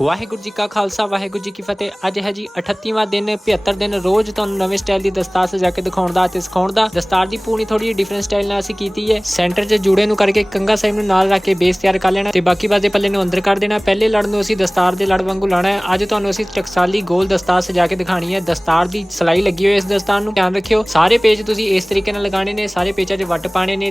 ਵਾਹਿਗੁਰੂ ਜੀ ਕਾ ਖਾਲਸਾ, ਵਾਹਿਗੁਰੂ ਜੀ ਕੀ ਫਤਿਹ। ਅੱਜ ਹੈ ਜੀ 38ਵਾਂ ਦਿਨ 75 ਦਿਨ ਰੋਜ਼ ਤੁਹਾਨੂੰ ਨਵੇਂ ਸਟਾਈਲ ਦੀ ਦਸਤਾਰ ਸਜਾ ਕੇ ਦਿਖਾਉਣ ਦਾ ਤੇ ਸਿਖਾਉਣ ਦਾ। ਦਸਤਾਰ ਦੀ ਪੂਰੀ ਥੋੜੀ ਜਿਹੀ ਡਿਫਰੈਂਟ ਸਟਾਈਲ ਨਾਲ ਅਸੀਂ ਕੀਤੀ ਹੈ। ਸੈਂਟਰ 'ਚ ਜੂੜੇ ਨੂੰ ਕਰਕੇ ਕੰਗਾ ਸਾਹਿਬ ਨੂੰ ਨਾਲ ਰੱਖ ਕੇ ਬੇਸ ਤਿਆਰ ਕਰ ਲੈਣਾ ਤੇ ਬਾਕੀ ਬਾਜ਼ੇ ਪੱਲੇ ਨੂੰ ਅੰਦਰ ਕਰ ਦੇਣਾ। ਪਹਿਲੇ ਲੜ ਨੂੰ ਅਸੀਂ ਦਸਤਾਰ ਦੇ ਲੜ ਵਾਂਗੂ ਲਾਣਾ ਹੈ। ਅੱਜ ਤੁਹਾਨੂੰ ਅਸੀਂ ਟਕਸਾਲੀ ਗੋਲ ਦਸਤਾਰ ਸਜਾ ਕੇ ਦਿਖਾਣੀ ਹੈ। ਦਸਤਾਰ ਦੀ ਸਲਾਈ ਲੱਗੀ ਹੋਈ ਇਸ ਦਸਤਾਰ ਨੂੰ। ਧਿਆਨ ਰੱਖਿਓ, ਸਾਰੇ ਪੇਜ ਤੁਸੀਂ ਇਸ ਤਰੀਕੇ ਨਾਲ ਲਗਾਣੇ ਨੇ। ਸਾਰੇ ਪੇਜਾਂ 'ਚ ਵੱਟ ਪਾਣੇ ਨੇ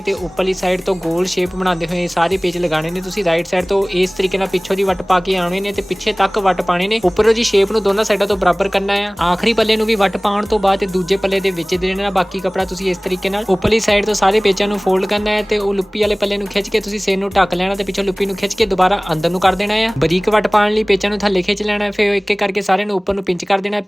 ਤੇ ਉੱਪਰਲੀ ਸਾਈਡ ਤੋਂ ਗੋਲ ਸ਼ੇਪ ਬਣਾਉਂਦੇ ਹੋਏ ਸਾਰੇ ਪੇਜ ਲਗਾਣੇ ਨੇ। ਤੁਸੀਂ ਰਾਈਟ ਸਾਈਡ ਤੋਂ ਇਸ ਤਰੀਕੇ ਨਾਲ ਪਿੱਛੋਂ ਦੀ ਵੱਟ ਪਾ ਕੇ ਆਉਣੇ ਨੇ ਤੇ ਪਿੱਛੇ ਤੱਕ ਵੱਟ ਪਾਣੇ ਨੇ। ਉੱਪਰੋਂ ਜੀ ਸ਼ੇਪ ਨੂੰ ਦੋਨਾਂ ਸਾਈਡਾਂ ਤੋਂ ਬਰਾਬਰ ਕਰਨਾ ਹੈ ਆਖਰੀ ਪੱਲੇ ਨੂੰ ਵੀ ਵੱਟ ਪਾਉਣ ਤੋਂ ਬਾਅਦ ਦੂਜੇ ਪੱਲੇ ਦੇ ਵਿੱਚ ਦੇ ਦੇਣਾ। ਬਾਕੀ ਕਪੜਾ ਤੁਸੀਂ ਇਸ ਤਰੀਕੇ ਨਾਲ ਉੱਪਰਲੀ ਸਾਈਡ ਤੋਂ ਸਾਰੇ ਪੇਚਾਂ ਨੂੰ ਫੋਲਡ ਕਰਨਾ ਹੈ ਤੇ ਉਹ ਲੁੱਪੀ ਵਾਲੇ ਪੱਲੇ ਨੂੰ ਖਿੱਚ ਕੇ ਤੁਸੀਂ ਸਿਰ ਨੂੰ ਢੱਕ ਲੈਣਾ ਤੇ ਪਿੱਛੋਂ ਲੁੱਪੀ ਨੂੰ ਖਿੱਚ ਕੇ ਦੁਬਾਰਾ ਅੰਦਰ ਨੂੰ ਕਰ ਦੇਣਾ ਹੈ ਬਰੀਕ ਵੱਟ ਪਾਉਣ ਲਈ ਪੇਚਾਂ ਨੂੰ ਥੱਲੇ ਖਿੱਚ ਲੈਣਾ ਹੈ, ਫਿਰ ਇੱਕ ਇੱਕ ਕਰਕੇ ਸਾਰੇ ਨੂੰ ਉੱਪਰ ਨੂੰ ਪਿੰਚ ਕਰ ਦੇਣਾ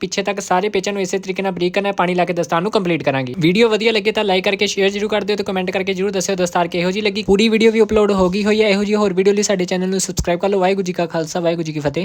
ਪਿੱਛੇ ਤੱਕ ਸਾਰੇ ਪੇਚਾਂ ਨੂੰ ਇਸੇ ਤਰੀਕੇ ਨਾਲ ਬਰੀਕ ਕਰਨਾ ਪਾਣੀ ਲਾ ਕੇ ਦਸਤਾਰ ਨੂੰ ਕੰਪਲੀਟ ਕਰਾਂਗੇ। ਵੀਡੀਓ ਵਧੀਆ ਲੱਗੇ ਤਾਂ ਲਾਈਕ ਕਰਕੇ ਸ਼ੇਅਰ ਜ਼ਰੂਰ ਕਰ ਦਿਓ ਤੇ ਕਮੈਂਟ ਕਰਕੇ ਜ਼ਰੂਰ ਦੱਸਿਓ ਦਸਤਾਰ ਕਿਹੋ ਜੀ ਲੱਗੀ। ਪੂਰੀ ਵੀਡੀਓ ਵੀ ਅਪਲੋਡ ਹੋ ਗਈ ਹੋਈ ਹੈ, ਇਹੋ ਜੀ ਹੋਰ ਵੀਡੀਓ ਲਈ ਸਾਡੇ ਚੈਨਲ ਨੂੰ ਸਬਸਕ੍ਰਾਈਬ ਕਰ ਲਓ। ਵਾਹਿਗੁਰੂ ਜੀ ਕਾ ਖਾਲਸਾ, ਵਾਹਿਗੁਰੂ ਜੀ ਕੀ ਫਤਿਹ।